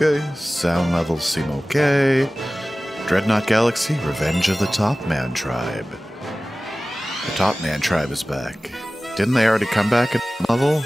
Okay, sound levels seem okay. Dreadnought Galaxy, Revenge of the Topman Tribe. The Topman Tribe is back. Didn't they already come back at level?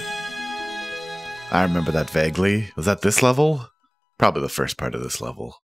I remember that vaguely. Was that this level? Probably the first part of this level.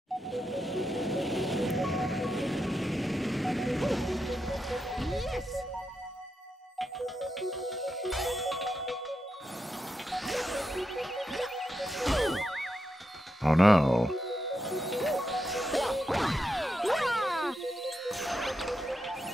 Oh no.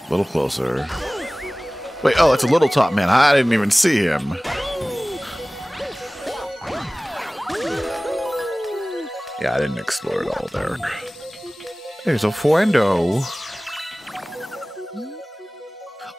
A little closer. Wait, oh, it's a little top man. I didn't even see him. Yeah, I didn't explore it all there. There's a friendo.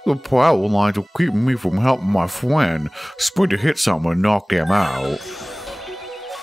The power lines are keeping me from helping my friend. Sprint to hit someone and knock them out.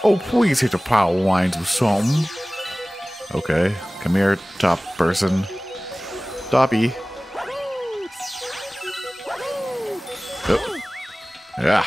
Oh, please hit the power lines with something. Okay, come here, top person. Dobby. Oh. Yeah.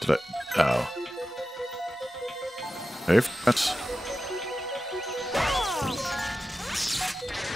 Did I? Oh. Hey, friends.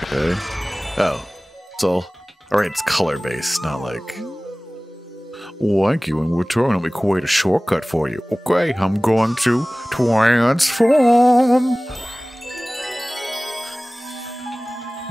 Okay. Oh. It's all. Alright, it's color based, not like. Thank you, and return be quite a shortcut for you. Okay, I'm going to transform.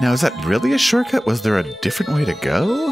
Now, is that really a shortcut? Was there a different way to go?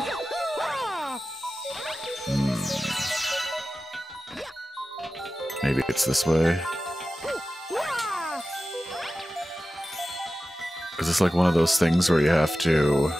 Hmm. Maybe it's this way. Is this like one of those things where you have to...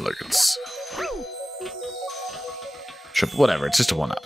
Look, it's... Trip, whatever, it's just a one-up.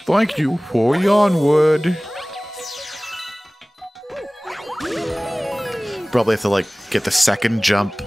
Thank you for Yonwood. Probably have to, like, get the second jump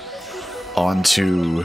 onto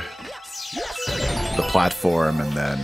the platform and then...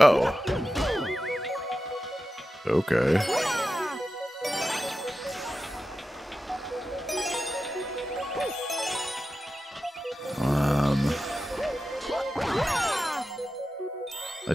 Oh. Okay.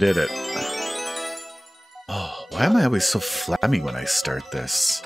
Did it. Oh, why am I always so flammy when I start this?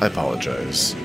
I apologize.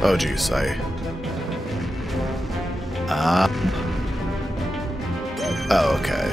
Oh jeez, I... Um... Oh, okay.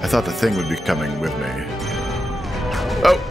I thought the thing would be coming with me. Oh!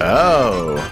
Oh!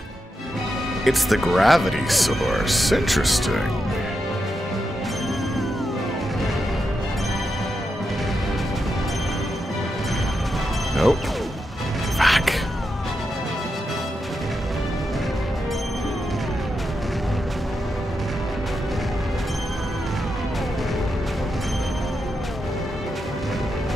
It's the gravity source. Interesting. Nope.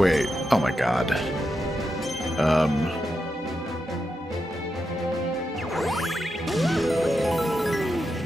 Wait. Oh my god. Um...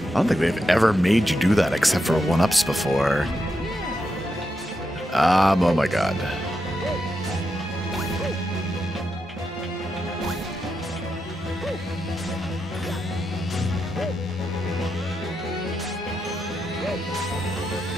I don't think they've ever made you do that except for one-ups before. Um, oh my god.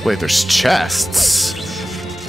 Wait, there's chests.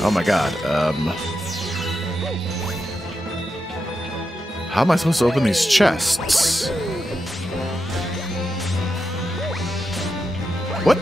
Oh my god. Um, how am I supposed to open these chests? What?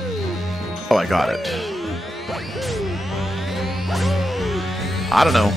Oh, I got it. I don't know.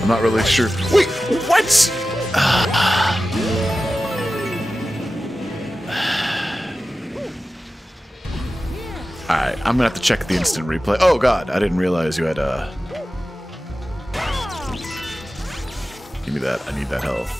I'm not really sure. Wait, what? Alright, I'm gonna have to check the instant replay. Oh god, I didn't realize you had a... Give me that, I need that health.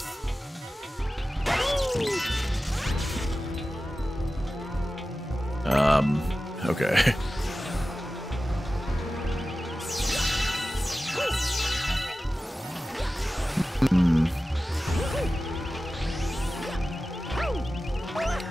Um, okay. Hmm.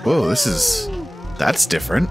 Whoa, this is... That's different.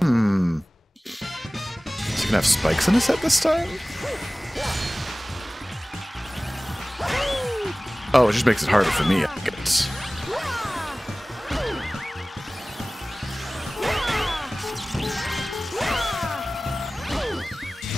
Hmm. Is he gonna have spikes in his head this time? Oh, it just makes it harder for me.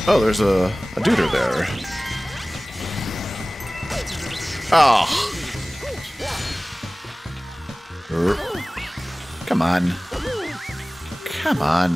Oh, there's a, a duder there. Oh. Come on. Come on.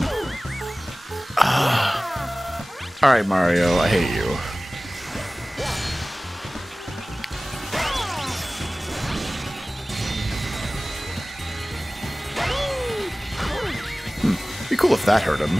Ah. Alright, Mario, I hate you. That hurt him.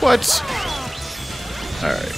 What? Alright.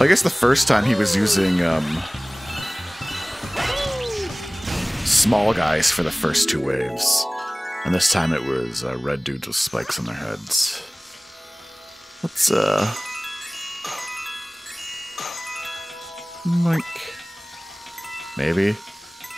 I guess the first time he was using um, small guys for the first two waves. And this time it was uh, red dudes with spikes on their heads. Let's, uh... Like... Maybe?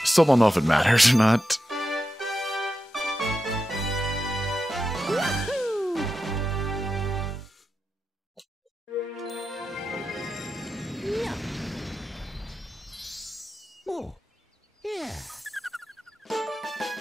Still don't know if it matters or not.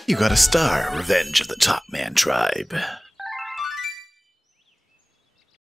You got a star, Revenge of the Topman Tribe.